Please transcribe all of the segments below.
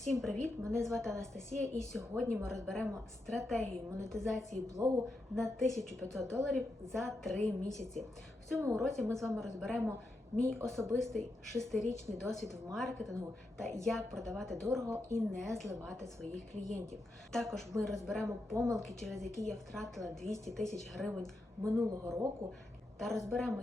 Всім привіт! Мене звати Анастасія, і сьогодні ми розберемо стратегію монетизації блогу на 1500 доларів за 3 місяці. В цьому уроці ми з вами розберемо мій особистий шестирічний досвід в маркетингу та як продавати дорого і не зливати своїх клієнтів. Також ми розберемо помилки, через які я втратила 200 тисяч гривень минулого року. Та розберемо,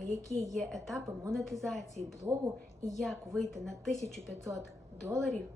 які є етапи монетизації блогу і як вийти на 1500 доларів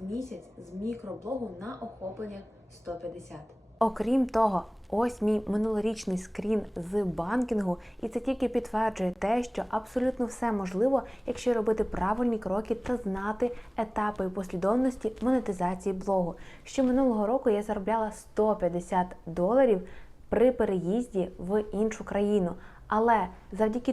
в місяць з мікроблогу на охопленнях 150. Окрім того, ось мій минулорічний скрін з банкінгу, і це тільки підтверджує те, що абсолютно все можливо, якщо робити правильні кроки та знати етапи і послідовності монетизації блогу. Що минулого року я заробляла 150 доларів при переїзді в іншу країну. Але завдяки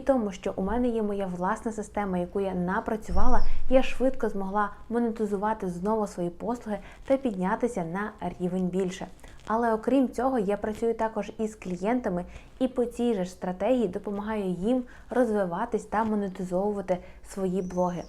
тому, що у мене є моя власна система, яку я напрацювала, я швидко змогла монетизувати знову свої послуги та піднятися на рівень більше. Але окрім цього, я працюю також із клієнтами і по цій же стратегії допомагаю їм розвиватись та монетизовувати свої блоги.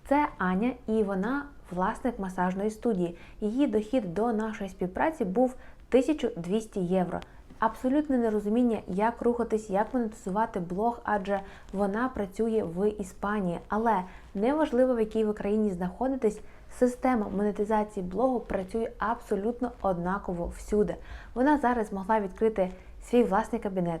Це Аня, і вона власник масажної студії. Її дохід до нашої співпраці був 1200 євро. Абсолютне нерозуміння, як рухатись, як монетизувати блог, адже вона працює в Іспанії. Але неважливо, в якій ви країні знаходитесь, система монетизації блогу працює абсолютно однаково всюди. Вона зараз змогла відкрити свій власний кабінет,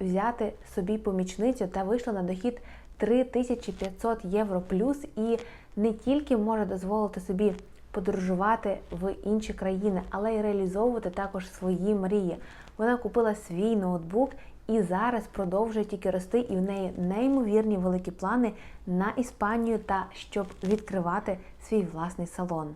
взяти собі помічницю та вийшла на дохід 3500 євро плюс і не тільки може дозволити собі подорожувати в інші країни, але й реалізовувати також свої мрії. Вона купила свій ноутбук і зараз продовжує тільки рости, і в неї неймовірні великі плани на Іспанію та щоб відкривати свій власний салон.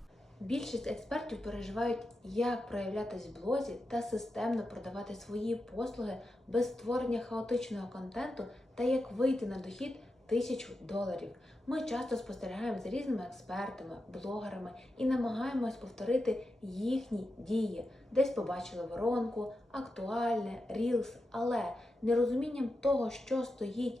Більшість експертів переживають, як проявлятись в блозі та системно продавати свої послуги без створення хаотичного контенту та як вийти на дохід тисячу доларів. Ми часто спостерігаємо за різними експертами, блогерами і намагаємось повторити їхні дії. Десь побачили воронку, актуальне, рілс, але нерозумінням того, що стоїть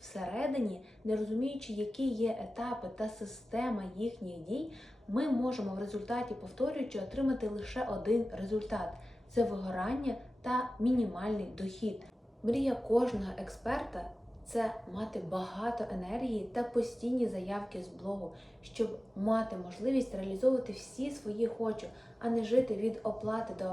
всередині, не розуміючи, які є етапи та система їхніх дій, ми можемо в результаті повторюючи отримати лише один результат це вигорання та мінімальний дохід. Мрія кожного експерта це мати багато енергії та постійні заявки з блогу, щоб мати можливість реалізовувати всі свої хочу, а не жити від оплати до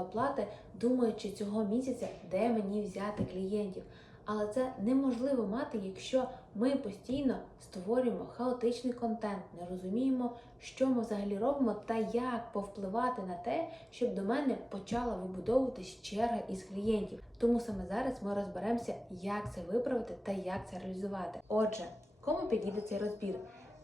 оплати, думаючи цього місяця, де мені взяти клієнтів. Але це неможливо мати, якщо ми постійно створюємо хаотичний контент, не розуміємо, що ми взагалі робимо та як повпливати на те, щоб до мене почала вибудовуватись черга із клієнтів. Тому саме зараз ми розберемося, як це виправити та як це реалізувати. Отже, кому підійде цей розбір?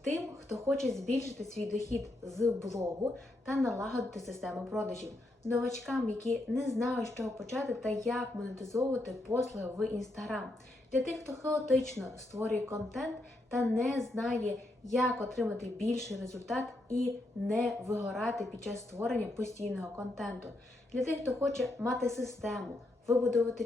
Тим, хто хоче збільшити свій дохід з блогу та налагодити систему продажів новачкам, які не знають, з чого почати та як монетизовувати послуги в Інстаграм. Для тих, хто хаотично створює контент та не знає, як отримати більший результат і не вигорати під час створення постійного контенту. Для тих, хто хоче мати систему, вибудувати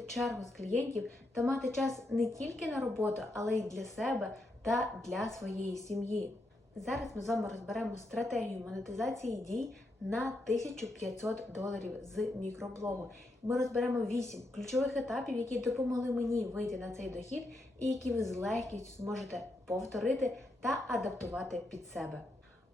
чергу з клієнтів та мати час не тільки на роботу, але й для себе та для своєї сім'ї. Зараз ми з вами розберемо стратегію монетизації дій на 1500 доларів з мікроблогу. Ми розберемо 8 ключових етапів, які допомогли мені вийти на цей дохід, і які ви з легкістю зможете повторити та адаптувати під себе.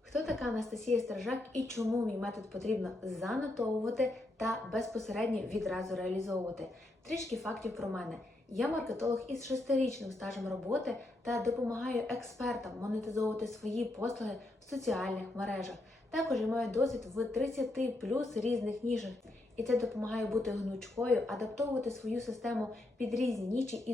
Хто така Анастасія Стержак і чому мій метод потрібно занотовувати та безпосередньо відразу реалізовувати? Трішки фактів про мене. Я маркетолог із шестирічним стажем роботи та допомагаю експертам монетизовувати свої послуги в соціальних мережах. Також я маю досвід в 30 плюс різних ніжах, і це допомагає бути гнучкою, адаптовувати свою систему під різні ніші і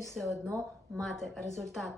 все одно мати результат.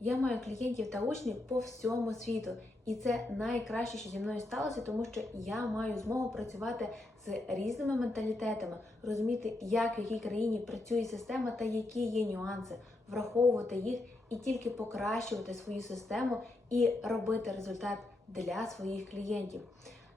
Я маю клієнтів та учнів по всьому світу, і це найкраще, що зі мною сталося, тому що я маю змогу працювати з різними менталітетами, розуміти, як в якій країні працює система та які є нюанси, враховувати їх і тільки покращувати свою систему і робити результат для своїх клієнтів.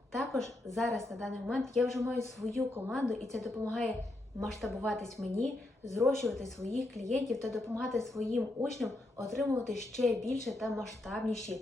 Також зараз на даний момент я вже маю свою команду, і це допомагає масштабуватись мені, зрощувати своїх клієнтів та допомагати своїм учням отримувати ще більше та масштабніші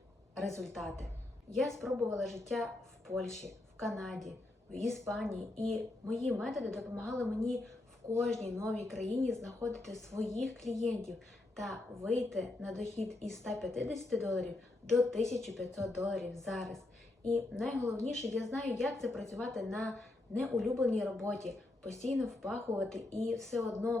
результати. Я спробувала життя в Польщі, в Канаді, в Іспанії, і мої методи допомагали мені в кожній новій країні знаходити своїх клієнтів та вийти на дохід із 150 доларів до 1500 доларів зараз. І найголовніше, я знаю, як це працювати на неулюбленій роботі, постійно впахувати і все одно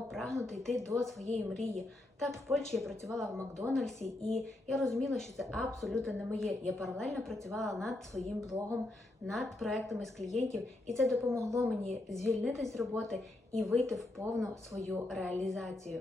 прагнути йти до своєї мрії. Так, в Польщі я працювала в Макдональдсі, і я розуміла, що це абсолютно не моє. Я паралельно працювала над своїм блогом, над проектами з клієнтів, і це допомогло мені звільнитись з роботи і вийти в повну свою реалізацію.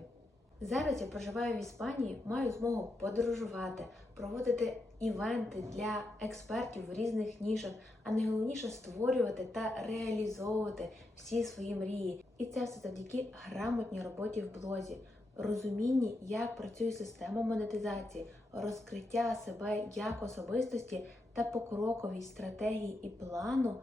Зараз я проживаю в Іспанії, маю змогу подорожувати, проводити івенти для експертів в різних нішах, а найголовніше створювати та реалізовувати всі свої мрії. І це все завдяки грамотній роботі в блозі, розумінні, як працює система монетизації, розкриття себе як особистості та покроковій стратегії і плану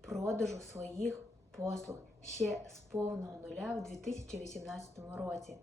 продажу своїх послуг ще з повного нуля в 2018 році.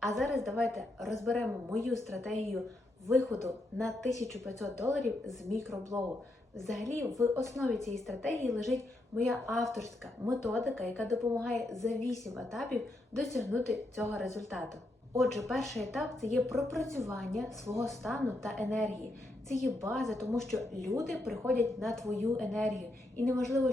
А зараз давайте розберемо мою стратегію виходу на 1500 доларів з мікроблогу. Взагалі, в основі цієї стратегії лежить моя авторська методика, яка допомагає за 8 етапів досягнути цього результату. Отже, перший етап це є пропрацювання свого стану та енергії. Це є база, тому що люди приходять на твою енергію, і неважливо,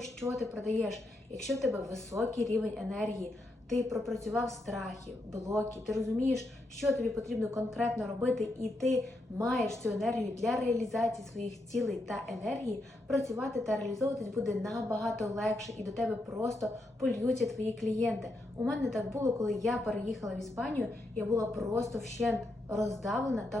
що ти продаєш. Якщо в тебе високий рівень енергії, ти пропрацював страхи, блоки, ти розумієш, що тобі потрібно конкретно робити, і ти маєш цю енергію для реалізації своїх цілей та енергії, працювати та реалізовуватись буде набагато легше, і до тебе просто польються твої клієнти. У мене так було, коли я переїхала в Іспанію, я була просто вщент роздавлена та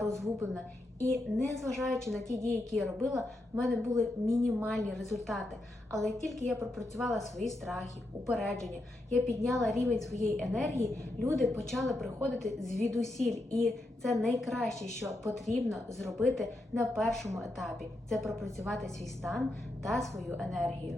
розгублена. І незважаючи на ті дії, які я робила, в мене були мінімальні результати. Але як тільки я пропрацювала свої страхи, упередження, я підняла рівень своєї енергії, люди почали приходити звідусіль. І це найкраще, що потрібно зробити на першому етапі це пропрацювати свій стан та свою енергію.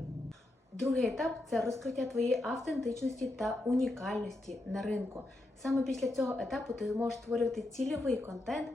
Другий етап це розкриття твоєї автентичності та унікальності на ринку. Саме після цього етапу ти зможеш створювати цільовий контент,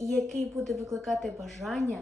і який буде викликати бажання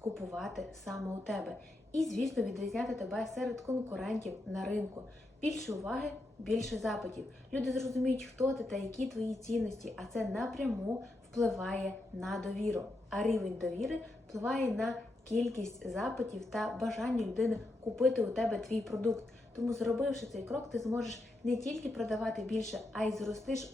купувати саме у тебе. І, звісно, відрізняти тебе серед конкурентів на ринку. Більше уваги, більше запитів. Люди зрозуміють, хто ти та які твої цінності, а це напряму впливає на довіру. А рівень довіри впливає на кількість запитів та бажання людини купити у тебе твій продукт. Тому, зробивши цей крок, ти зможеш не тільки продавати більше, а й зростиш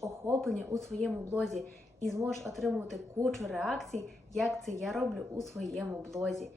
охоплення у своєму блозі і зможеш отримувати кучу реакцій, як це я роблю у своєму блозі.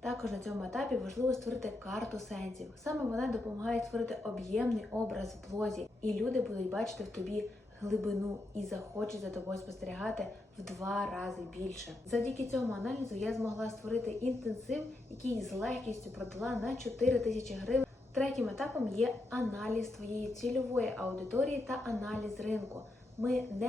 Також на цьому етапі важливо створити карту сенсів. Саме вона допомагає створити об'ємний образ в блозі, і люди будуть бачити в тобі глибину і захочуть за тобою спостерігати в два рази більше. Завдяки цьому аналізу я змогла створити інтенсив, який з легкістю продала на 4 тисячі гривень. Третім етапом є аналіз твоєї цільової аудиторії та аналіз ринку. Ми не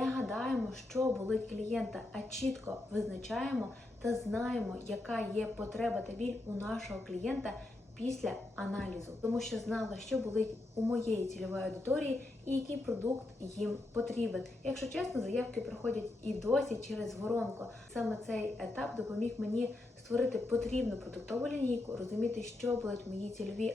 гадаємо, що болить клієнта, а чітко визначаємо та знаємо, яка є потреба та біль у нашого клієнта після аналізу, тому що знала, що болить у моєї цільової аудиторії і який продукт їм потрібен. Якщо чесно, заявки приходять і досі через воронку. Саме цей етап допоміг мені створити потрібну продуктову лінійку, розуміти, що болить моїй цільовій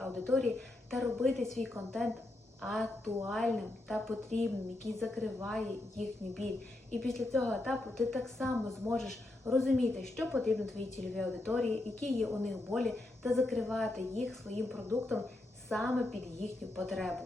аудиторії, та робити свій контент актуальним та потрібним, який закриває їхню біль. І після цього етапу ти так само зможеш розуміти, що потрібно твоїй цільовій аудиторії, які є у них болі, та закривати їх своїм продуктом саме під їхню потребу.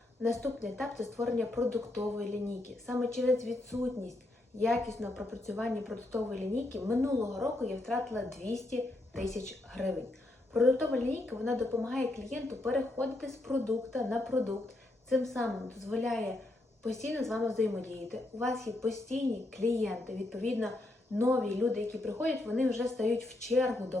Наступний етап це створення продуктової лінійки. Саме через відсутність якісного пропрацювання продуктової лінійки минулого року я втратила 200 тисяч гривень. Продуктова лінійка вона допомагає клієнту переходити з продукта на продукт. Цим самим дозволяє постійно з вами взаємодіяти. У вас є постійні клієнти, відповідно, нові люди, які приходять, вони вже стають в чергу до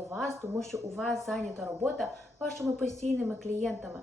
вас, тому що у вас зайнята робота вашими постійними клієнтами.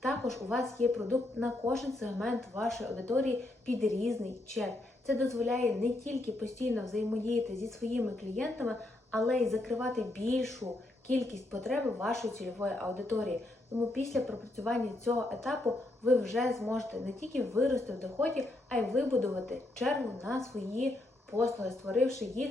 Також у вас є продукт на кожен сегмент вашої аудиторії під різний чек. Це дозволяє не тільки постійно взаємодіяти зі своїми клієнтами, але й закривати більшу кількість потреби вашої цільової аудиторії. Тому після пропрацювання цього етапу ви вже зможете не тільки вирости в доході, а й вибудувати чергу на свої послуги, створивши їх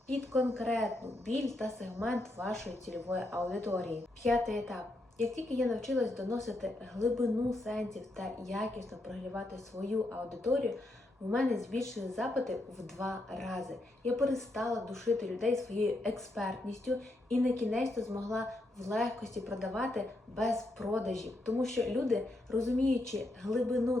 під конкретну біль та сегмент вашої цільової аудиторії. П'ятий етап. Як тільки я навчилась доносити глибину сенсів та якісно прогрівати свою аудиторію, в мене збільшили запити в два рази. Я перестала душити людей своєю експертністю і на кінець змогла в легкості продавати без продажів, тому що люди, розуміючи глибину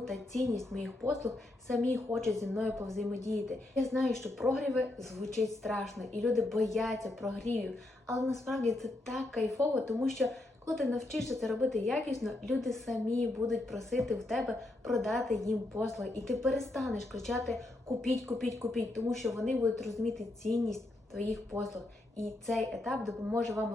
та цінність моїх послуг, самі хочуть зі мною повзаємодіяти. Я знаю, що прогріви звучить страшно, і люди бояться прогрівів, але насправді це так кайфово, тому що коли ти навчишся це робити якісно, люди самі будуть просити в тебе продати їм послуги, і ти перестанеш кричати Купіть, купіть, купіть, тому що вони будуть розуміти цінність твоїх послуг. І цей етап допоможе вам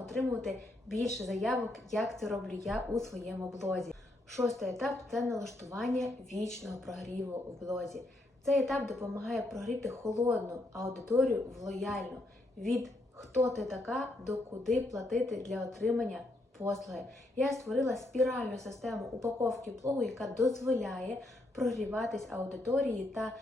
отримувати більше заявок, як це роблю я у своєму блозі. Шостий етап це налаштування вічного прогріву в блозі. Цей етап допомагає прогріти холодну аудиторію в лояльну від хто ти така до куди платити для отримання послуги. Я створила спіральну систему упаковки блогу, яка дозволяє прогріватись аудиторії та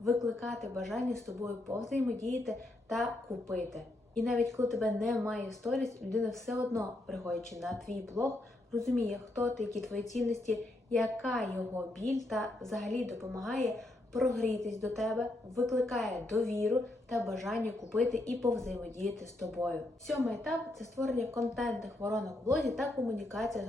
викликати бажання з тобою повзаємодіяти та купити. І навіть коли тебе немає сторіс, людина все одно, приходячи на твій блог, розуміє, хто ти, які твої цінності, яка його біль та взагалі допомагає прогрітись до тебе, викликає довіру та бажання купити і повзаємодіяти з тобою. Сьомий етап це створення контентних воронок в блозі та комунікація з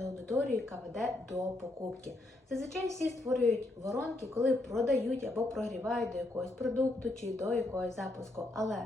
аудиторією, яка веде до покупки. Зазвичай всі створюють воронки, коли продають або прогрівають до якогось продукту чи до якогось запуску. Але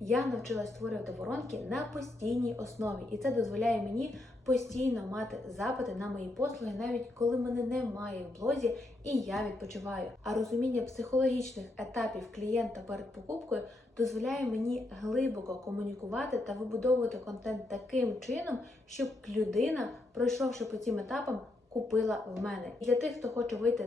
я навчилась створювати воронки на постійній основі, і це дозволяє мені постійно мати запити на мої послуги, навіть коли мене немає в блозі і я відпочиваю. А розуміння психологічних етапів клієнта перед покупкою дозволяє мені глибоко комунікувати та вибудовувати контент таким чином, щоб людина, пройшовши по цим етапам, купила в мене. І для тих, хто хоче вийти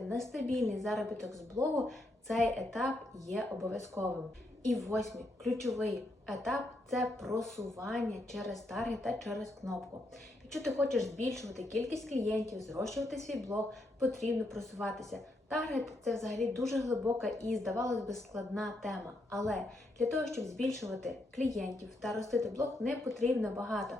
на стабільний заробіток з блогу, цей етап є обов'язковим. І восьмий ключовий етап це просування через таргет та через кнопку. Якщо ти хочеш збільшувати кількість клієнтів, зрощувати свій блог, потрібно просуватися. Таргет це взагалі дуже глибока і, здавалось би, складна тема. Але для того, щоб збільшувати клієнтів та ростити блог, не потрібно багато.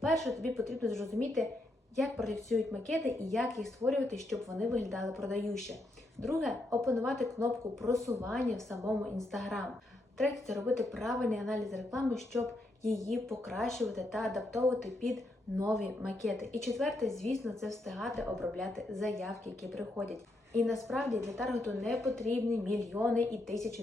Перше, тобі потрібно зрозуміти, як працюють макети і як їх створювати, щоб вони виглядали продающе. Друге, опанувати кнопку просування в самому інстаграм. Третє це робити правильний аналіз реклами, щоб її покращувати та адаптовувати під нові макети. І четверте, звісно, це встигати обробляти заявки, які приходять. І насправді для таргету не потрібні мільйони і тисячі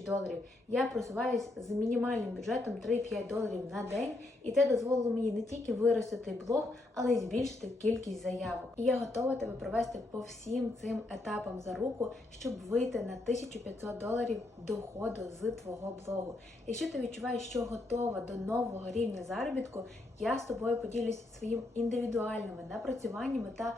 доларів. Я просуваюсь з мінімальним бюджетом 3-5 доларів на день, і це дозволило мені не тільки виростити блог, але й збільшити кількість заявок. І я готова тебе провести по всім цим етапам за руку, щоб вийти на 1500 доларів доходу з твого блогу. Якщо ти відчуваєш, що готова до нового рівня заробітку, я з тобою поділюся своїм індивідуальними напрацюваннями та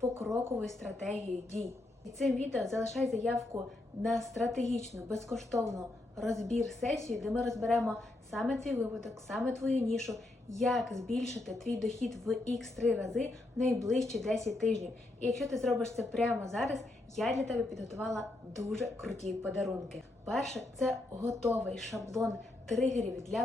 покроковою стратегією дій. І цим відео залишай заявку на стратегічну, безкоштовну розбір сесію, де ми розберемо саме твій випадок, саме твою нішу, як збільшити твій дохід в X3 рази в найближчі 10 тижнів. І якщо ти зробиш це прямо зараз, я для тебе підготувала дуже круті подарунки. Перше, це готовий шаблон тригерів для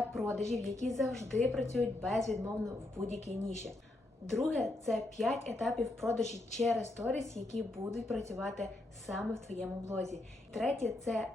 продажів, які завжди працюють безвідмовно в будь-якій ніші. Друге це 5 етапів продажі через сторіс, які будуть працювати саме в твоєму блозі. Третє це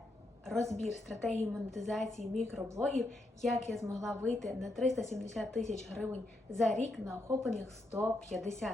розбір стратегії монетизації мікроблогів, як я змогла вийти на 370 тисяч гривень за рік на охопленнях 150.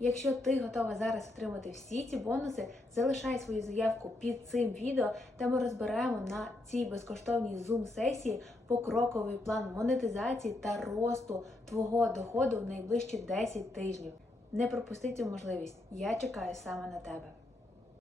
Якщо ти готова зараз отримати всі ці бонуси, залишай свою заявку під цим відео, де ми розберемо на цій безкоштовній зум-сесії покроковий план монетизації та росту твого доходу в найближчі 10 тижнів. Не пропусти цю можливість. Я чекаю саме на тебе.